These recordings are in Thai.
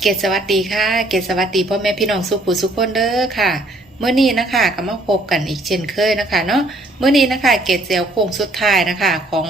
เกศสวัสดีค่ะ เกศสวัสดีพ่อแม่พี่น้องสุขุสุขคนเด้อค่ะเมื่อนี้นะคะก็มาพบกันอีกเช่นเคยนะคะเนาะเมื่อนี้นะคะเกศเจียวโค้งสุดท้ายนะคะของ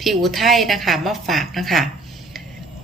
พี่อุทัยนะคะมาฝากนะคะ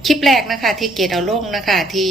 คลิปแรกนะคะ ที่เกศเอาลงนะคะที่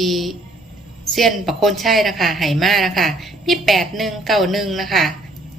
เซียนประโคนใช่นะคะไหมานะคะมีแปดหนึ่งเก้าหนึ่งนะคะ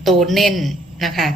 โตเน้นนะคะ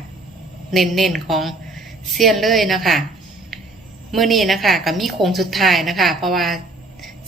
เน้นเน้นของเซียนเลยนะคะเมื่อนี้นะคะก็มีโค้งสุดท้ายนะคะ เพราะว่า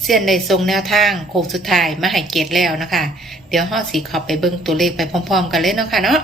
เส้นในทรงแนวทางโค้งสุดท้ายมาให้เกตแล้วนะคะ เดี๋ยวห้อสีขอไปเบิ่งตัวเลขไปพร้อม ๆ กันเลยเนาะค่ะเนาะ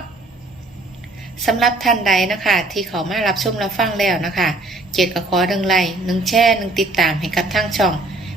สำหรับท่านใดนะคะ ที่เขามารับชมรับฟังแล้วนะคะ เกตก็ขอหนึ่งไลค์หนึ่งแช่หนึ่งติดตามให้กับทางช่อง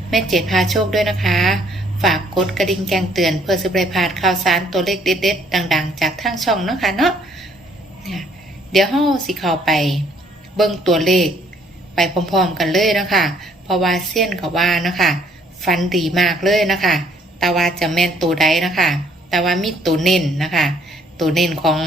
แม่เจตพาโชคด้วยนะคะ ฝากกดกระดิ่งแจ้งเตือนเพื่อสบายพาดข่าวสารตัวเลขเด็ดๆดัง ๆ จากทางช่องเนาะค่ะเนาะเดี๋ยวห้อสิเข้าไปเบิ่งตัวเลข ไปพร้อมๆกันเลยนะคะเพราะว่าเส้นกับว่านะคะ ฟันดีมากเลยนะคะ แต่ว่าจะแม่นตัวใดนะคะ แต่ว่ามีตัวเน้นนะคะ ตัวเน้นของ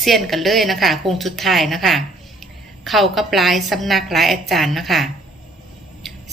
เส้นกันเลยนะคะคงสุดท้ายนะคะ เข้ากับหลายสำนักหลายอาจารย์นะคะ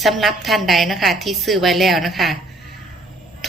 สำหรับท่านใดนะคะที่ซื้อไว้แล้วนะคะ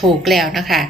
ถูกแล้วนะคะ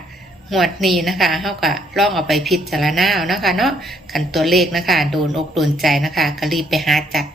หวดนี้นะคะเขาก็ล่องเอาไปพิจารณาเอานะคะ เนาะกันตัวเลขนะคะ โดนอกโดนใจนะคะก็รีบไปหาจัด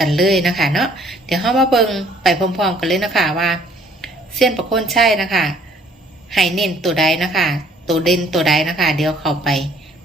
กันเลยนะคะ เนาะเดี๋ยวเขามาเบิงไปพร้อมๆกันเลยนะคะว่า เส้นประโคนใช่นะคะให้เน้นตัวใดนะคะ ตัวเด่นตัวใดนะคะ เดี๋ยวเข้าไป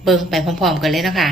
เบิ่งไปพร้อมๆกันเลยนะคะ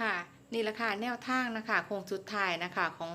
ค่ะ นี่แหละค่ะแนวทางนะคะโคงสุดท้ายนะคะ ของ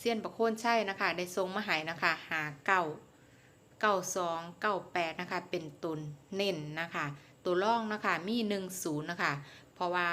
เส้นประโคนใช่นะคะ ได้ทรงมาหายนะคะหาเก้าเก้าสองเก้าแปดนะคะ เป็นตุนเน้นนะคะ ตัวร่องนะคะมีหนึ่งศูนย์นะคะ เพราะว่า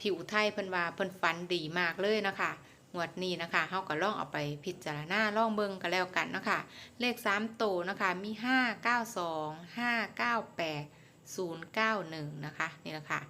ผิวไทยเพิ่นว่าเพิ่นฟันดีมากเลยนะคะ งวดนี้นะคะเฮาก็ล่องเอาไปพิจารณาล่องเบิ่งกันแล้วกันนะคะเลข3โตวนะคะมี 5 9 2 5 9 8 0 9 1 นะคะนี่แหละค่ะ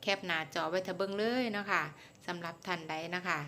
แคปหน้าจอไว้ทะเบิ่งเลยนะคะสำหรับท่านใดนะคะ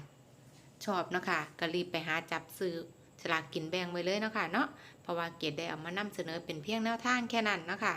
ชอบนะคะก็รีบไปหาจับซื้อสลากกินแบ่งไว้เลยนะคะเนาะเพราะว่าเกดได้เอามานำเสนอเป็นเพียงแนวทางแค่นั้นนะคะ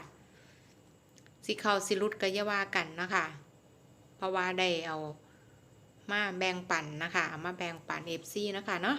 สิเขาสิรุดก็อย่าว่ากันนะคะเพราะว่าได้เอา มาแบ่งปันนะคะเอามาแบ่งปันเอฟซีนะคะเนาะ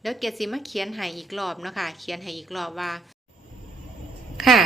เดี๋ยวเกียรติมาเขียนให้อีกรอบนะคะเขียนให้อีกรอบว่า ค่ะ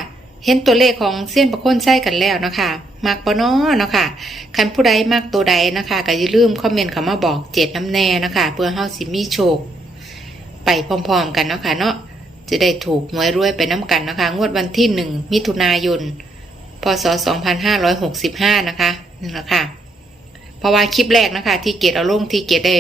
เห็นตัวเลขของเส้นประโคนใช้กันแล้วนะคะมักปนอเนาะค่ะคันผู้ใดมักตัวใดนะคะก็อย่าลืมคอมเมนต์เข้ามาบอกเจ็ดน้ำแน่นะคะ เพื่อเฮาสิมีโชค ไปพร้อมๆกันเนาะค่ะเนาะจะได้ถูกหวยรวยไปน้ำกันนะคะ งวดวันที่หนึ่งมิถุนายน พศ 2565 นะคะนี่แหละค่ะ เพราะว่าคลิปแรกนะคะ ที่เกดเอาลงที่เกดได้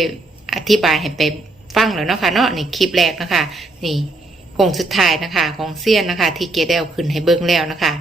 อธิบายให้ไปฟังแล้วเนาะค่ะเนาะนี่คลิปแรกนะคะ นี่โคงสุดท้ายนะคะ ของเซียนนะคะ ที่เกดได้เอาขึ้นให้เบิ้งแล้วนะคะ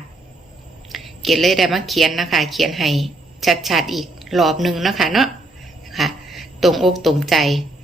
เกดเลยได้มาเขียนนะคะ เขียนให้ชัดๆอีกรอบหนึ่งนะคะเนาะนะคะตรงอกตรงใจ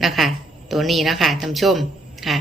นะคะ ตัวนี้นะคะท่านชมค่ะ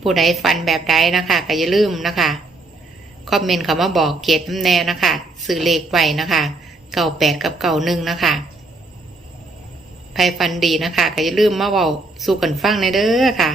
ผู้ใดฟันแบบใดนะคะก็อย่าลืมนะคะคอมเมนต์คำว่าบอกเกดน้ำแน่นะคะซื้อเลขไว้นะคะเก่าแปดกับเก่าหนึ่งนะคะ ไพฟันดีนะคะก็อย่าลืมมาเว้าสู่กันฟังในเด้อค่ะ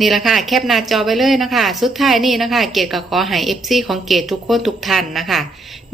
นี่ละค่ะแคปหน้าจอไปเลยนะคะ สุดท้ายนี่นะคะ เกดก็ขอให้เอฟซีของเกดทุกคนทุกท่านนะคะ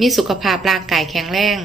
มีสุขภาพร่างกายแข็งแรง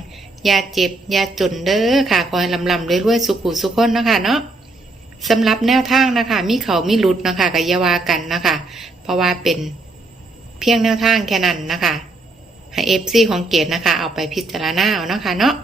อย่าเจ็บอย่าจนเด้อค่ะขอให้ลำลำรวยๆสุขุสุขคนนะคะเนาะสำหรับแนวทางนะคะ มีเขามีหลุดนะคะกับยาวากันนะคะ เพราะว่าเป็นเพียงแนวทางแค่นั้นนะคะให้เอฟซีของเกดนะคะ เอาไปพิจารณาเอานะคะเนาะ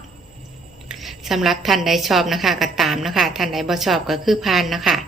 สำหรับท่านใดชอบนะคะก็ตามนะคะ ท่านใดบ่ชอบก็คือพานนะคะ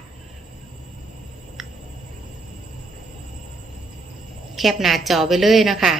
แคปหน้าจอไปเลยนะคะ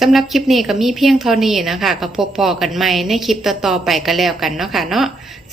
สำหรับคลิปนี้ก็มีเพียงเท่านี้นะคะ ก็พบพอกันใหม่ในคลิปต่อๆไปก็แล้วกันเนาะค่ะเนาะ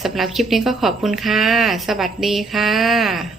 สำหรับคลิปนี้ก็ขอบคุณค่ะ สวัสดีค่ะ